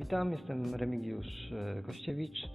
Witam, jestem Remigiusz e, Kościewicz.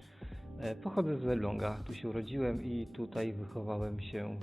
E, Pochodzę z Elbląga. Tu się urodziłem i tutaj wychowałem się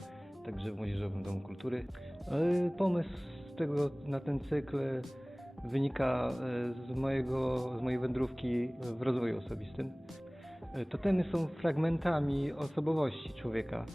także w Młodzieżowym Domu Kultury. E, Pomysł tego, na ten cykl wynika z, mojego, z mojej wędrówki w rozwoju osobistym. Totemy są fragmentami osobowości człowieka.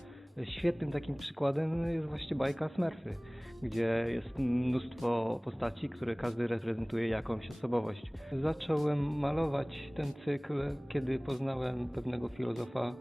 Świetnym takim przykładem jest właśnie bajka Smurfy, gdzie jest mnóstwo postaci, które każdy reprezentuje jakąś osobowość. Zacząłem malować ten cykl, kiedy poznałem pewnego filozofa,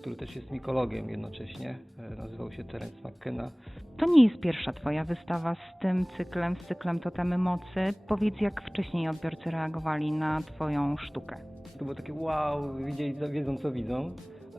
który też jest mikologiem jednocześnie. E, Nazywał się Terence McKenna. To nie jest pierwsza Twoja wystawa z tym cyklem, z cyklem Totemy Mocy. Powiedz, jak wcześniej odbiorcy reagowali na Twoją sztukę. To było takie wow, widzieli, wiedzą co widzą.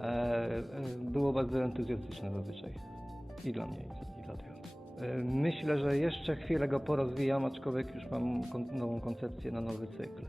E, e, Było bardzo entuzjastyczne zazwyczaj. I dla mnie, i dla odbiorców. E, Myślę, że jeszcze chwilę go porozwijam, aczkolwiek już mam nową koncepcję na nowy cykl,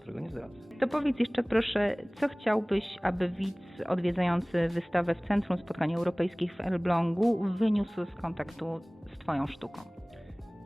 którego nie zdradzę. To powiedz jeszcze proszę, co chciałbyś, aby widz odwiedzający wystawę w Centrum Spotkań Europejskich w Elblągu wyniósł z kontaktu z Twoją sztuką?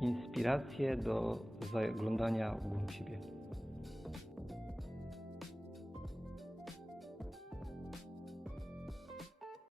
Inspiracje do zaglądania w głąb siebie.